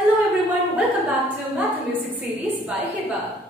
Hello everyone, welcome back to Math Music series by Hiba.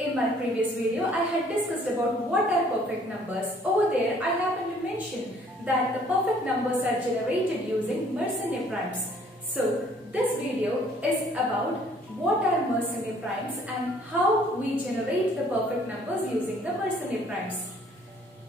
In my previous video, I had discussed about what are perfect numbers. Over there, I happened to mention that the perfect numbers are generated using Mersenne primes. So, this video is about what are Mersenne primes and how we generate the perfect numbers using the Mersenne primes.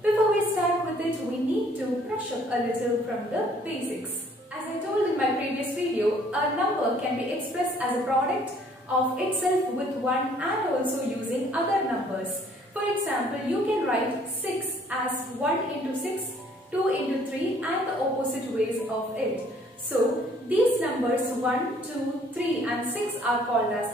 Before we start with it, we need to brush up a little from the basics. As I told in my previous video, a number can be expressed as a product of itself with 1 and also using other numbers. For example, you can write 6 as 1 into 6, 2 into 3 and the opposite ways of it. So, these numbers 1, 2, 3 and 6 are called as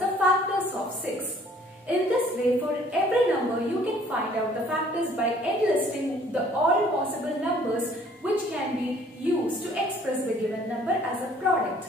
the factors of 6. In this way, for every number, you can find out the factors by enlisting the all possible numbers which can be used to express the given number as a product.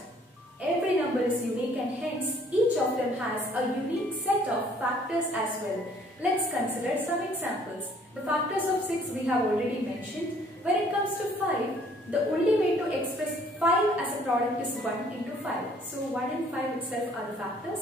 Every number is unique and hence each of them has a unique set of factors as well. Let's consider some examples. The factors of 6 we have already mentioned. When it comes to 5, the only way to express 5 as a product is 1 into 5. So 1 and 5 itself are the factors.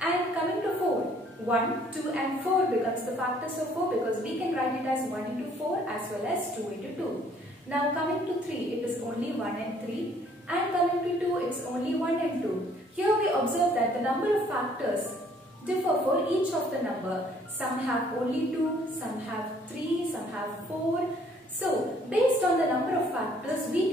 And coming to 4, 1, 2 and 4 becomes the factors of 4 because we can write it as 1 into 4 as well as 2 into 2. Now coming to 3, it is only 1 and 3 and coming to 2, it's only 1 and 2. Here we observe that the number of factors differ for each of the number. Some have only 2, some have 3, some have 4. So, based on the number of factors, we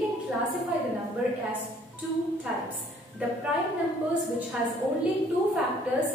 can classify the number as two types the prime numbers which has only two factors,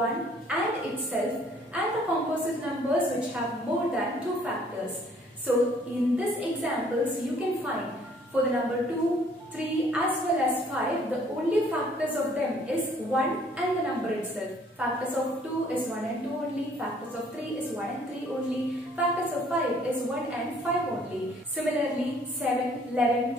1 and itself and the composite numbers which have more than two factors. So in this examples you can find for the number 2, 3 as well as 5 the only factors of them is 1 and the number itself. Factors of 2 is 1 and 2 only, factors of 3 is 1 and 3 only, factors of 5 is 1 and 5 only. Similarly 7, 11,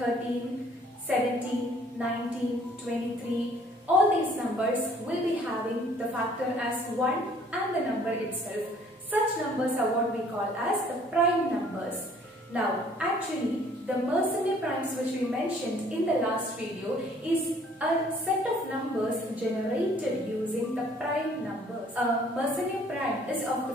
13, 17, 19, 23, all these numbers will be having the factor as 1 and the number itself. Such numbers are what we call as the prime numbers. Now, actually, the Mersenne primes which we mentioned in the last video is a set of numbers generated using the prime numbers. A Mersenne prime is of the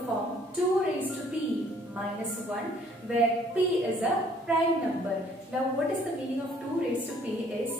form 2 raised to p minus 1 where p is a prime number. Now, what is the meaning of 2 raised to p is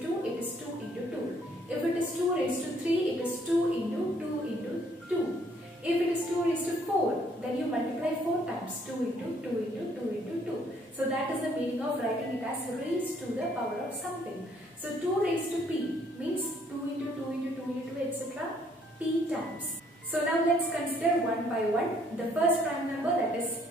to 2, it is 2 into 2. If it is 2 raised to 3, it is 2 into 2 into 2. If it is 2 raised to 4, then you multiply 4 times 2 into 2 into 2 into 2. So that is the meaning of writing it as raised to the power of something. So 2 raised to p means 2 into 2 into 2 into 2 etc. p times. So now let's consider one by one. The first prime number that is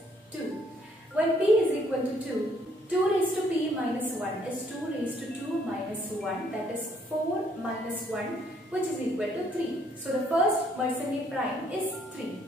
2. When p is equal to 2, 2 raised to p minus 1 is 2 raised to 2 minus 1 that is 4 minus 1 which is equal to 3. So the first Mersenne prime is 3.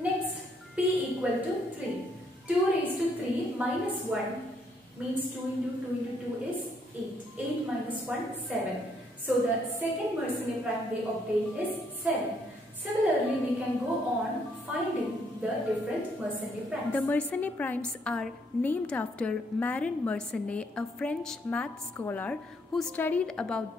Next p equal to 3. 2 raised to 3 minus 1 means 2 into 2 into 2 is 8. 8 minus 1 7. So the second Mersenne prime we obtain is 7. Similarly, we can go on finding the different Mersenne primes. The Mersenne primes are named after Marin Mersenne, a French math scholar who studied about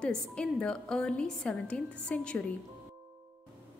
this in the early 17th century.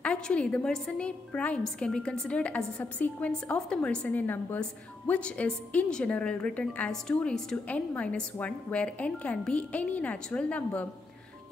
Actually, the Mersenne primes can be considered as a subsequence of the Mersenne numbers which is in general written as 2 raised to n minus 1 where n can be any natural number.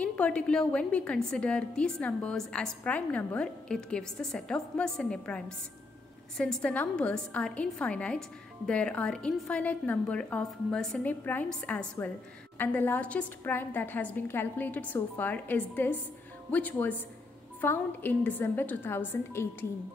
In particular, when we consider these numbers as prime number, it gives the set of Mersenne primes. Since the numbers are infinite, there are infinite number of Mersenne primes as well. And the largest prime that has been calculated so far is this, which was found in December 2018.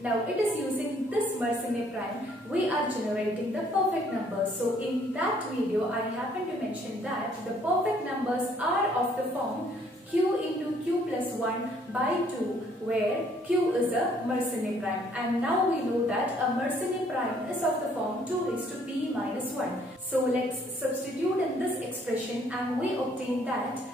Now it is using this Mersenne prime we are generating the perfect numbers. So in that video I happen to mention that the perfect numbers are of the form q into q plus 1 by 2 where q is a Mersenne prime and now we know that a Mersenne prime is of the form 2 raised to p minus 1. So let's substitute in this expression and we obtain that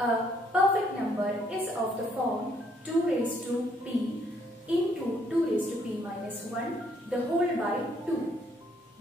a perfect number is of the form 2 raised to p into 2 raised to p minus 1 the whole by 2.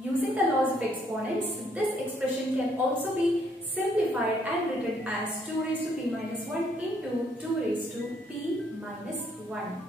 Using the laws of exponents, this expression can also be simplified and written as 2 raised to p minus 1 into 2 raised to p minus 1.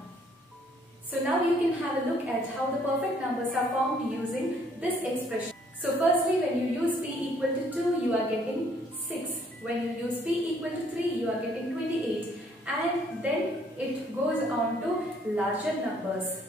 So now you can have a look at how the perfect numbers are formed using this expression. So firstly, when you use p equal to 2, you are getting 6. When you use p equal to 3, you are getting 28. And then it goes on to larger numbers.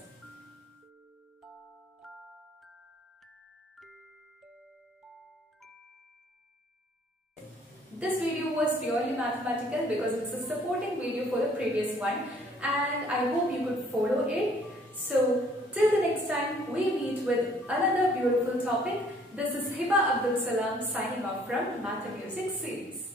This video was purely mathematical because it's a supporting video for the previous one and I hope you could follow it. So till the next time we meet with another beautiful topic. This is Hiba Abdul Salam signing off from Math Music series.